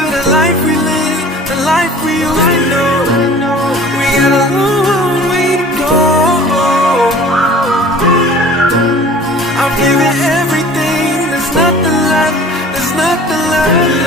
to the life we live, the life we used know. We got a long way to go. I've everything, there's nothing left, there's nothing left.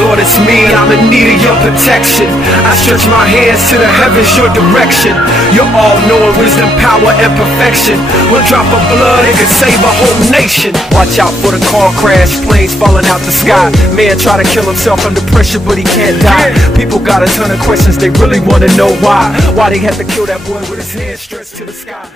Lord, it's me, I'm in need of your protection. I stretch my hands to the heavens, your direction. Your all-knowing wisdom, power, and perfection. One drop of blood, it could save a whole Watch out for the car crash, planes falling out the sky. Man try to kill himself under pressure, but he can't die. People got a ton of questions, they really wanna know why. Why they had to kill that boy with his hands stretched to the sky.